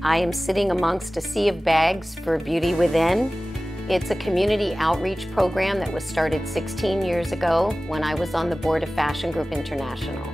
I am sitting amongst a sea of bags for Beauty Within. It's a community outreach program that was started 16 years ago when I was on the board of Fashion Group International.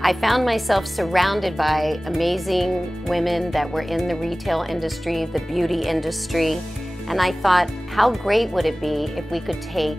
I found myself surrounded by amazing women that were in the retail industry, the beauty industry, and I thought, how great would it be if we could take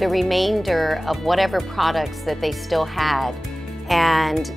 the remainder of whatever products that they still had and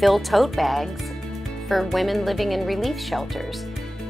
fill tote bags for women living in relief shelters.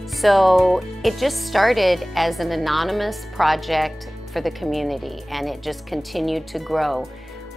So it just started as an anonymous project for the community and it just continued to grow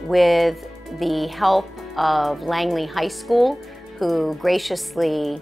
with the help of Langley High School who graciously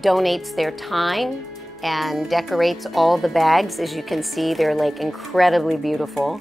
donates their time and decorates all the bags. As you can see, they're like incredibly beautiful.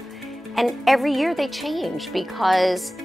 And every year they change because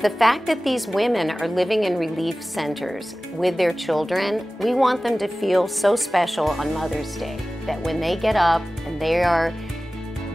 the fact that these women are living in relief centers with their children, we want them to feel so special on Mother's Day that when they get up and they are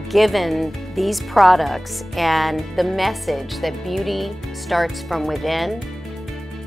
given these products and the message that beauty starts from within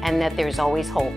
and that there's always hope.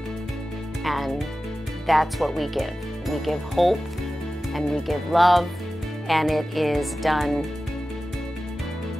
And that's what we give. We give hope and we give love and it is done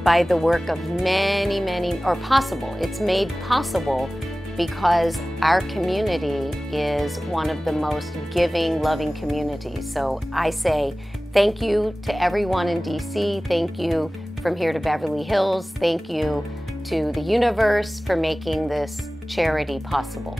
by the work of many, many, or possible. It's made possible because our community is one of the most giving, loving communities. So I say thank you to everyone in DC. Thank you from here to Beverly Hills. Thank you to the universe for making this charity possible.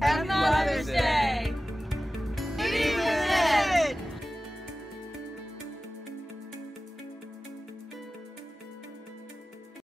Happy Mother's Day!